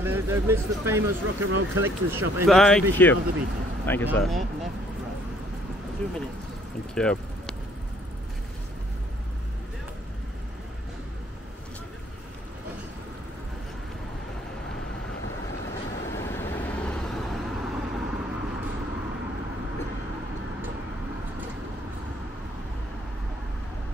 And is the famous rock and roll collector's shop. Thank you. Of the Beatles. Thank you, sir. left, right. Two minutes. Thank you.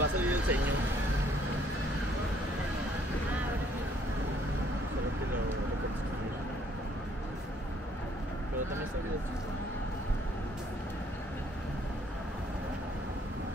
Va a salir el señor. Solo que lo, lo. Pero también salió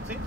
¿Sí?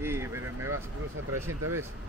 Y, pero me vas a cruzar 300 veces.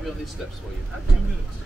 I'll on these steps for you. Two minutes.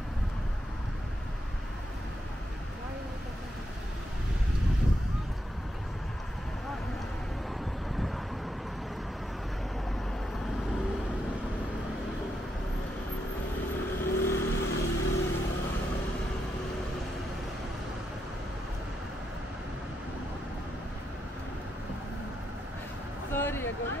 Yeah, go. ahead.